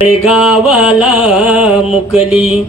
गावाला मुकली.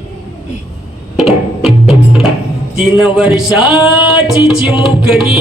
तीन वर्षाची चिमुकली.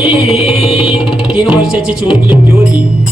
तीन वर्षाची चिमुकली होती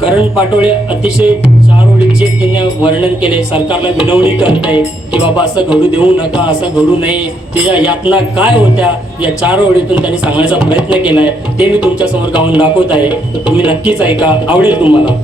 करण पाटोळे अतिशय चारोळीचे तिने वर्णन केले. सरकारला विनवणी करताय की बाबा असं घडू देऊ नका असं घडू नये. तिच्या यातना काय होत्या या चार ओळीतून त्यांनी सांगण्याचा प्रयत्न केलाय. ते मी तुमच्यासमोर गाऊन दाखवत आहे. तर तुम्ही नक्कीच ऐका आवडेल तुम्हाला.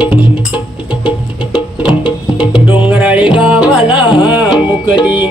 गावाला मुकली.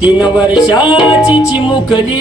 तीन वर्षाची चिमुकली.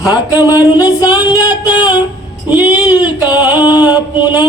हाक मारून सांगता येईल का पुन्हा?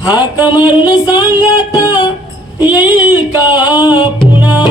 हाक मारून सांगता येईल का पुन्हा?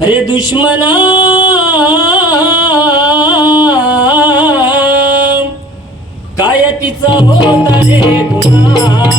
रे दुश्मना तिचा होता रे गुन्हा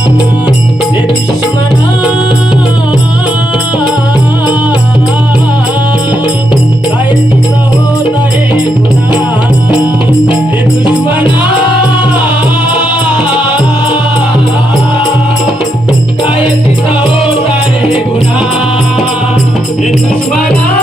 रे दुश्मना काय तिचा होता रे गुन्हा रे दुश्मना काय तिचा होता रे गुन्हा रे दुश्मना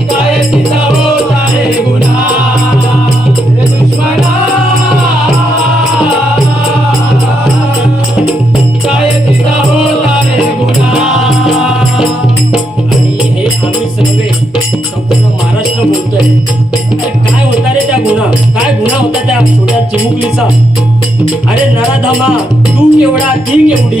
अरे नराधमा तू केवढा ती केवढी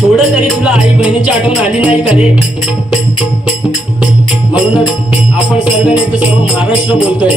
थोडं तरी तुला आई बहिणीची आठवण आली नाही का रे? म्हणूनच आपण सर्व नेते सर्व महाराष्ट्र बोलतोय.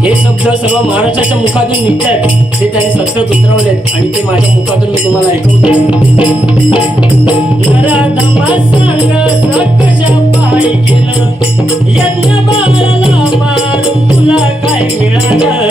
हे शब्द सर्व महाराष्ट्राच्या मुखातून निघत ते त्यांनी सतत उतरवलेत आणि ते माझ्या मुखातून मी तुम्हाला ऐकवतो नराधमा सांग सकशा पायी केलं यज्ञ बाळाला मारून तुला काय मिळालं?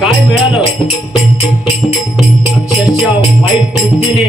काय मिळालं? अक्षरशः वाईट बुद्धीने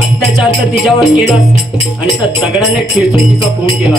अत्याचार तर तिच्यावर केलास आणि त्या दगडाने ठेचून तिचा फोन केला.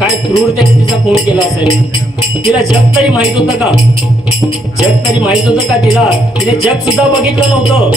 काय क्रूरतेने तिचा फोन केला असेल? तिला जग तरी माहीत होतं का? जग तरी माहीत होतं का तिला? तिने जग सुद्धा बघितलं नव्हतं.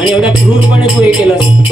आणि एवढ्या क्रूरपणे तू हे केलंस.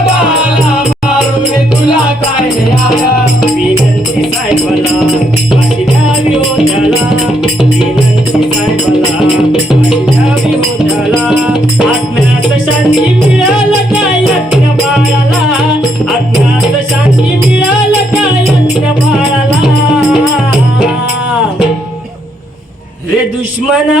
दुश्मना!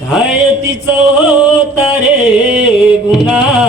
काय तिचा होता रे गुन्हा?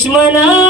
दुश्मना